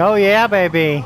Oh yeah, baby.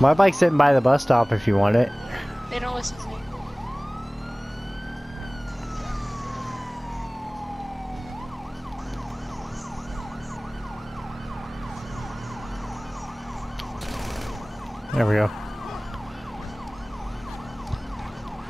My bike's sitting by the bus stop if you want it. They don't listen to me. There we go.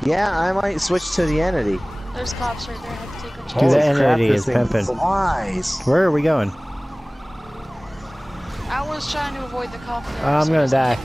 Yeah, I might switch to the entity. There's cops right there. I have to take a check. Do the entity this is thing pimping. Flies. Where are we going? I was trying to avoid the cop. there, I'm gonna die.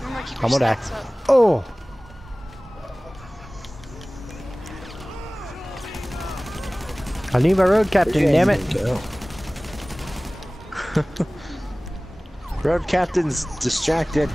Remember, keep I'm gonna die. up. Oh! I need my road captain, damn it. Road captain's distracted.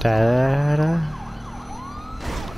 Da-da-da.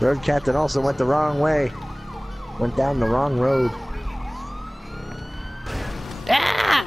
Road captain also went the wrong way. Went down the wrong road. Ah!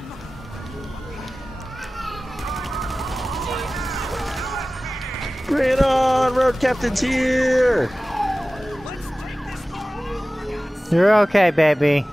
Bring it on! Road captain's here! You're okay, baby.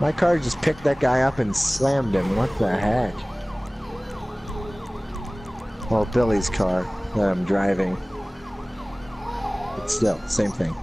My car just picked that guy up and slammed him. What the heck? Well, Billy's car I'm driving. But still, same thing.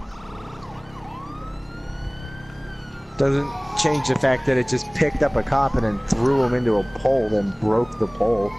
Doesn't change the fact that it just picked up a cop and then threw him into a pole, then broke the pole.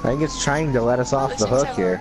I think it's trying to let us off the Listen to hook here.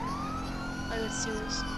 Alright, let's do this.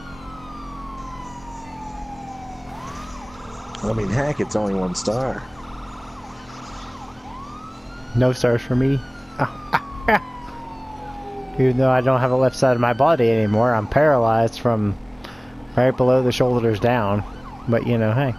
I mean, heck, it's only one star. No stars for me. Ah, ah, ah. Even though I don't have a left side of my body anymore, I'm paralyzed from right below the shoulders down. But you know, hey.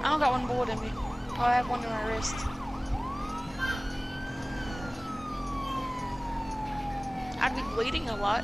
I don't got one bullet in me. Oh, I have one in my wrist. I'd be bleeding a lot.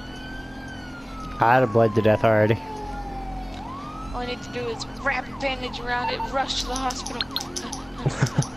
I'd have bled to death already. All I need to do is wrap a bandage around it, rush to the hospital.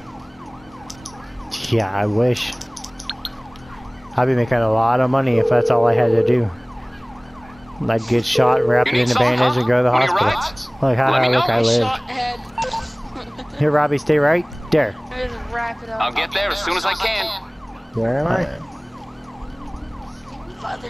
Yeah, I wish. I'd be making a lot of money if that's all I had to do. Like get shot, wrap it in a bandage, huh? and go to the When hospital. Like, how Let I me look. I lived. Shot head. Here, Robbie, stay right there. Just wrap it up. I'll get there as soon as I can. Where am I? Father.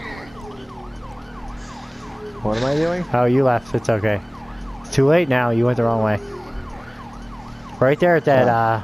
What am I doing? Oh, you left. It's okay. Too late now. You went the wrong way. Right there at that uh,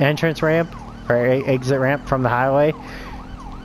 entrance ramp or exit ramp from the highway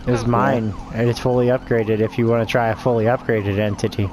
is Oh, mine, and it's fully upgraded. If you want to try a fully upgraded entity.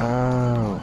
Oh.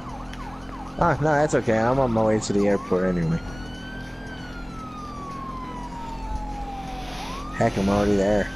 Ah, no, that's okay. I'm on my way to the airport anyway. Heck, I'm already there.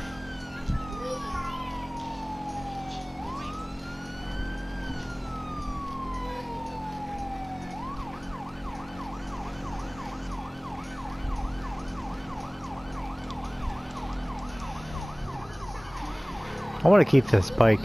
I want to keep this bike.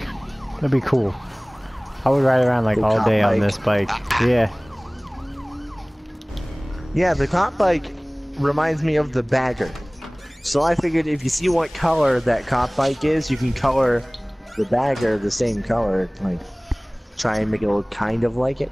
That'd be cool. I would ride around like The all cop day on this bike. Yeah. Yeah, the cop bike reminds me of the bagger. So I figured if you see what color that cop bike is, you can color the bagger the same color. Like, try and make it look kind of like it.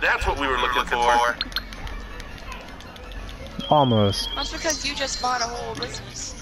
That's what we were looking for. Almost. That's because you just bought a whole business.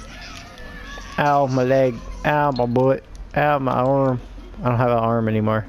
Ow, my leg. Ow, my butt. Ow, my arm. I don't have an arm anymore.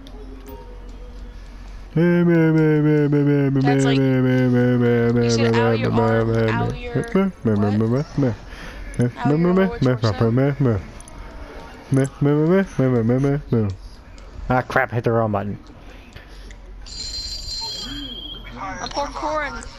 That's like- You said ow your arm, ow your Ah crap, hit the wrong button. I'm parkouring.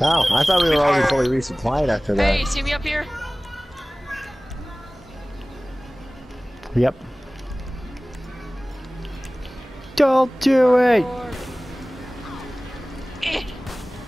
Oh, I thought we were already fully resupplied after that. Hey, see me up here? Yep. Don't do it! Eh.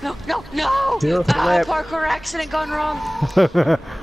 No, no, no! Do a Ah, parkour accident gone wrong.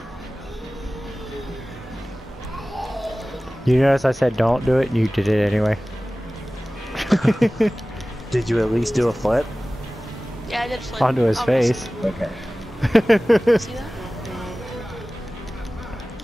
You notice I said don't do it, and you did it anyway. Did you at least do a flip? Yeah, I did flip. Onto his Almost. face. Okay. See that?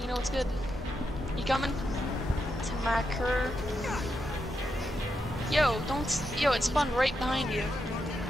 You know what's good? You coming? To my curve. Yo, don't. Yo, it spun right behind you.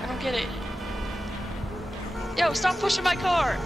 I don't get it. Yo, stop pushing my car!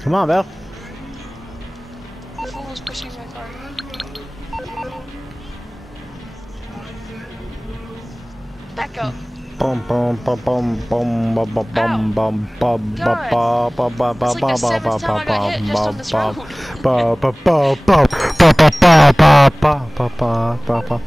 Come on, Bill. The fool was pushing my car. Back up. Bum bum bum bum bum bum bum bum bum bum bum bum bum bum bum bum bum bum.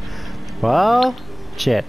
Well, shit.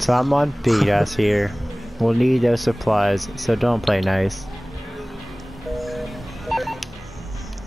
Someone beat us here. We'll need those supplies, so don't play nice.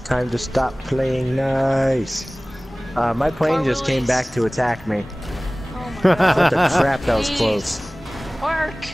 Time to stop playing nice. Uh, my plane just came back to attack me. Oh my god. What the crap, that was close. Work!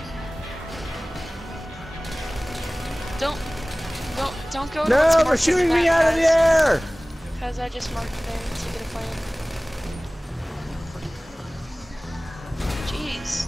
Don't. Don't, don't go No, they're shooting me out of the air! Because I just marked there to get a plane. Jeez.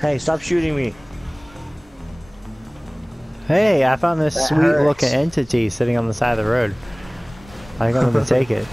Hey, stop shooting me. Hey, I found this That sweet looking entity sitting on the side of the road. I think I'm gonna take it.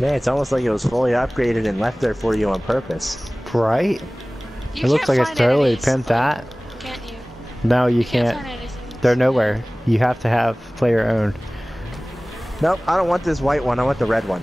Man, it's almost like it was fully upgraded and left there for you on purpose. Right? You it looks like it's totally enemies, pimped like, out. Can't you? No, you You can't can't. They're nowhere. You have to have player owned. Nope, I don't want this white one, I want the red one.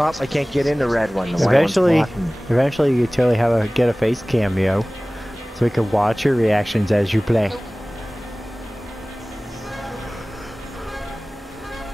Oh, I can't get in the red one. The Eventually, blocking eventually you totally have a get a face cameo, so we can watch your reactions as you play.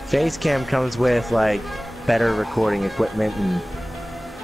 Face cam comes with like better recording equipment and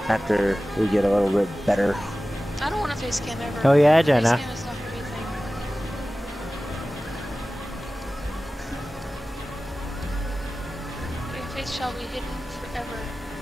after we get a little bit better. I don't want a face cam ever. Oh yeah, Face Jenna.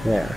There.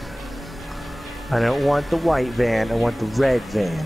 I don't want the white van, I want the red van.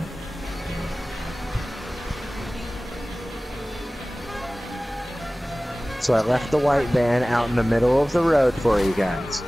So I left the white van out in the middle of the road for you guys.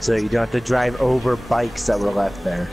So you don't have to drive over bikes that were left there.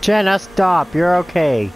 Jenna, stop. You're okay.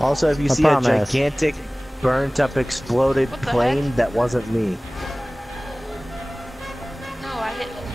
Also, if you I see promise. a gigantic, burnt up, exploded plane, heck? that wasn't me.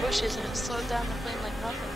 Bushes and it slowed down the plane like nothing.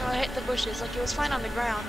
No, I hit the bushes like it was fine on the ground.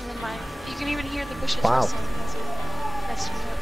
And then my, you can even hear the bushes Wow. rustling as it messed me up.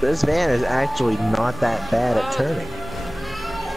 This van is actually not that bad at Oh. turning.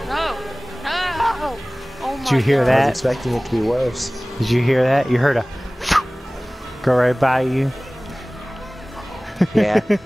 No! No! Oh my Did you hear God. I was expecting it to be worse. Did you hear that? You heard a go right by you. Yeah.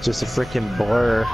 Just a freaking blur.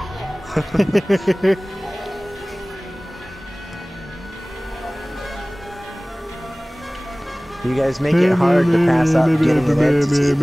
You guys make it hard to pass up getting an entity.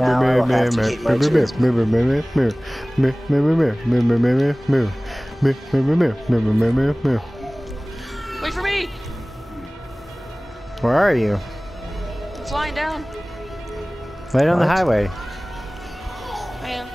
now I will have to keep my choice. Wait for me! Where are you? Flying down. Right on the highway. I am.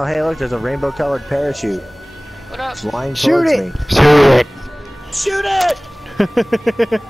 Oh hey look, there's a rainbow colored parachute What up? flying Shoot towards it! me. Shoot Shoot it! it!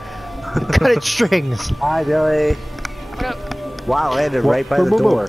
Cut its strings. Hi Billy. What up? Wow, landed right by the door.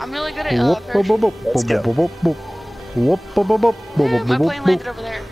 I'm really good at uh. Let's go. Yeah, my plane landed over there.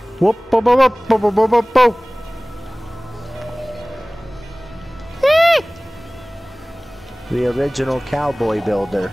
The original cowboy builder.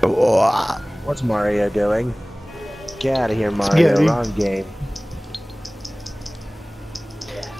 What's Mario doing? Get out of here, Mario. Spaghetti. Wrong game.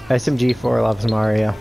SMG4 loves Mario.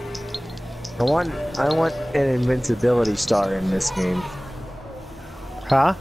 I want I want an invincibility star in this game. Huh?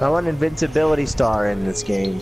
I want an invincibility star in this game.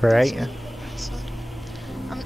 Right? So, um,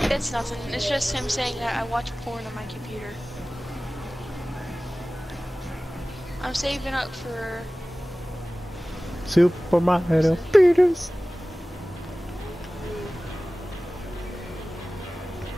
it's nothing. It's just him saying that I watch porn on my computer. I'm saving up for. Super Mario Peters.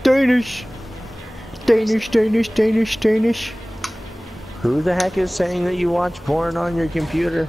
Danish. Danish, Danish, Danish, Danish. Who the heck is saying that you watch porn on your computer?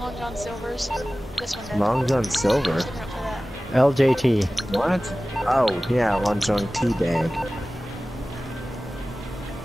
Long John Silver's. This one did. Long John Silver. I'm saving up for that. LJT. What? Oh, yeah, Long John Teabag.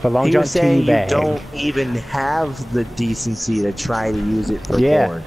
But Long he John was saying you don't even have the decency to try to use it for Yeah, porn.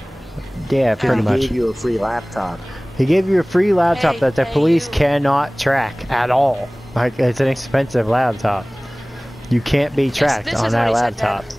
Yeah, 'Cause pretty he much. gave you a free laptop. He gave you a free laptop Hey, that the hey, police you. cannot track at all. Like, it's an expensive laptop. You can't be tracked this on that laptop. he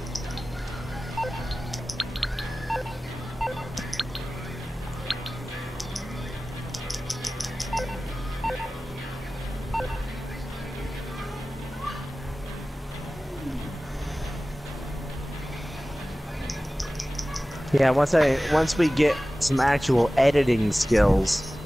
Yeah, once I once we get some actual editing skills,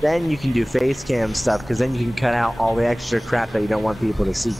then you can do face cam stuff because then you can cut out all the extra crap that you don't want people to see.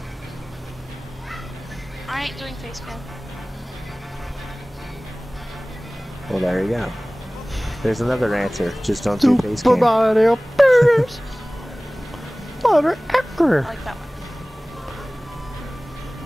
I ain't doing face cam. Well, there you go. There's another answer. Just don't do face Super cam. Mario Brothers. Butter I like that one.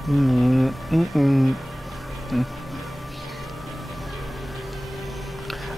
Mm, mm, mm.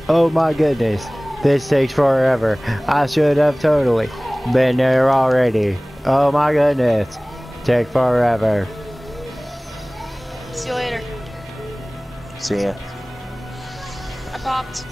Oh my goodness. This takes forever. I should have totally been there already. Oh my goodness. Take forever. See you later. See ya. I popped.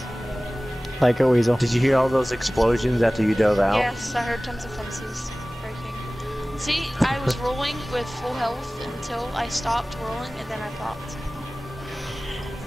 Like a weasel. Did you hear all those explosions after you dove out? Yes, I heard tons of fences breaking. See, I was rolling with full health until I stopped rolling and then I popped.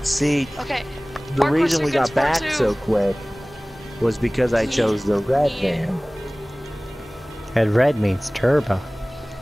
See, Okay. The Parkour reason we got back Two. so quick was because I chose the red Yeah. van. And red means turbo.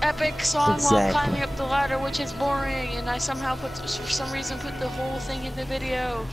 Epic song while climbing up the ladder, which is boring, and I somehow put, for some reason, put the whole thing in the video.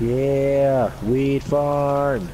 Yeah, weed farm.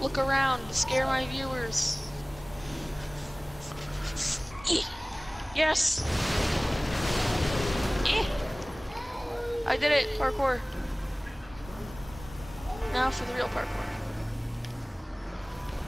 Look around scare my viewers. Yes! Eh. I did it, parkour. Now for the real parkour.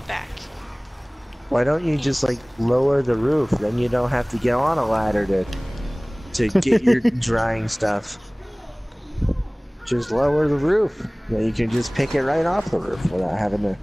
Back. Why don't you just like lower the roof? Then you don't have to get on a ladder to to get your drying stuff. Just lower the roof. Then you can just pick it right off the roof without having to